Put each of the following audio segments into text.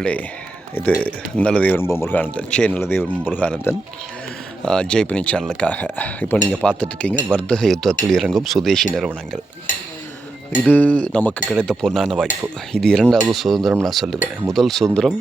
மக்களே இது நல்லதே விரும்பும் முருகானந்தன் சே நல்லதே விரும்பும் முருகானந்தன். ஜெய்பனி சேனலுக்காக. இப்போ நீங்கள் பார்த்துட்ருக்கீங்க வர்த்தக யுத்தத்தில் இறங்கும் சுதேசி நிறுவனங்கள். இது நமக்கு கிடைத்த பொன்னான வாய்ப்பு. இது இரண்டாவது சுதந்திரம் நான் சொல்லுவேன். முதல் சுதந்திரம்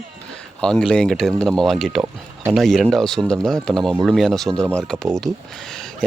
ஆங்கிலேயங்கிட்ட இருந்து நம்ம வாங்கிட்டோம். ஆனால் இரண்டாவது சுதந்திரம் தான் இப்போ நம்ம முழுமையான சுதந்திரமாக இருக்க போகுது.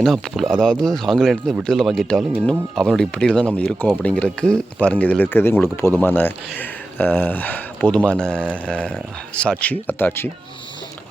ஏன்னா அதாவது ஆங்கிலேயர்லேருந்து விடுதலை வாங்கிட்டாலும் இன்னும் அவனுடைய பிடியில் தான் நம்ம இருக்கோம் அப்படிங்கிறதுக்கு பாருங்கள் இதில் இருக்கிறதே உங்களுக்கு போதுமான போதுமான சாட்சி அத்தாட்சி.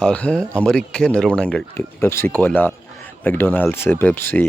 ஆக அமெரிக்க நிறுவனங்கள் Pepsi Cola McDonald's Pepsi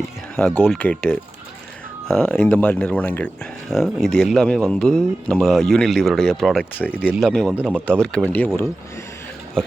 Colgate இந்த மாதிரி நிறுவனங்கள் இது எல்லாமே வந்து நம்ம யூனிலீவருடைய ப்ராடக்ட்ஸு இது எல்லாமே வந்து நம்ம தவிர்க்க வேண்டிய ஒரு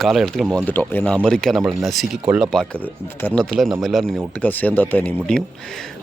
காலகட்டத்தில் நம்ம வந்துட்டோம். ஏன்னா அமெரிக்கா நம்மளை நசுக்கி கொள்ள பார்க்குது. இந்த தருணத்தில் நம்ம எல்லோரும் நீ ஒட்டுக்கா சேர்ந்தா தான் நீ முடியும்.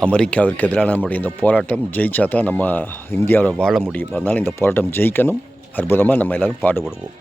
அமெரிக்காவிற்கு எதிரான நம்முடைய இந்த போராட்டம் ஜெயிச்சா தான் நம்ம இந்தியாவில் வாழ முடியும். அதனால் இந்த போராட்டம் ஜெயிக்கணும். அற்புதமாக நம்ம எல்லோரும் பாடுபடுவோம்.